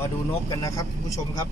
มาดูนกกันนะครับคุณผู้ชมครับ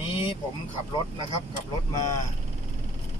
นี้ผมขับรถนะครับ ขับรถมา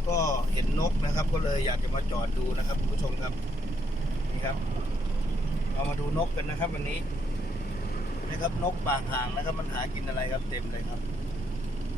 ก็เห็นนกนะครับ ก็เลยอยากจะมาจอดดูนะครับคุณผู้ชมครับนี่ครับ เรามาดูนกกันนะครับ วันนี้นะครับนกปากห่างนะครับ มันหากินอะไรครับเต็มเลยครับ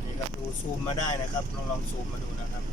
นี่ครับดูซูมมาได้นะครับ ลองลองซูมมาดูนะครับ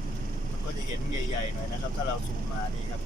มันก็จะเห็นใหญ่ๆหน่อยนะครับ ถ้าเราซูมมานี่ครับ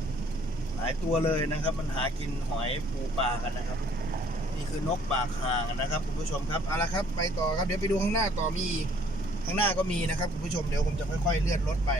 หลายตัวเลยนะครับ มันหากินหอยปูปลากันนะครับ นี่คือนกปากห่างนะครับคุณผู้ชมครับเอาละครับไปต่อครับเดี๋ยวไปดูข้างหน้าต่อมีอีกข้างหน้าก็มีนะครับคุณผู้ชมเดี๋ยวผมจะค่อยๆเลื่อนรถไป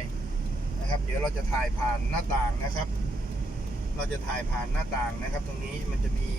นะครับ เดี๋ยวเราจะถ่ายผ่านหน้าต่างนะครับ เราจะถ่ายผ่านหน้าต่างนะครับ ตรงนี้มันจะมี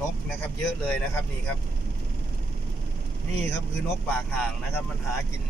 นกนะครับ เยอะเลยนะครับนี่ครับ นี่ครับคือนกปากห่างนะครับ มันหากิน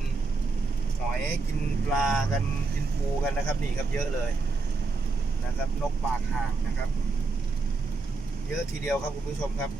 หอยกินปลากันกินปูกันนะครับ นี่ครับเยอะเลยนะครับ นกปากห่างนะครับ เยอะทีเดียวครับคุณผู้ชมครับ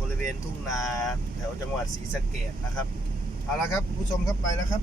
บริเวณทุ่งนาแถวจังหวัดศรีสะเกดนะครับเอาละครับคุณผู้ชมครับไปแล้วครับ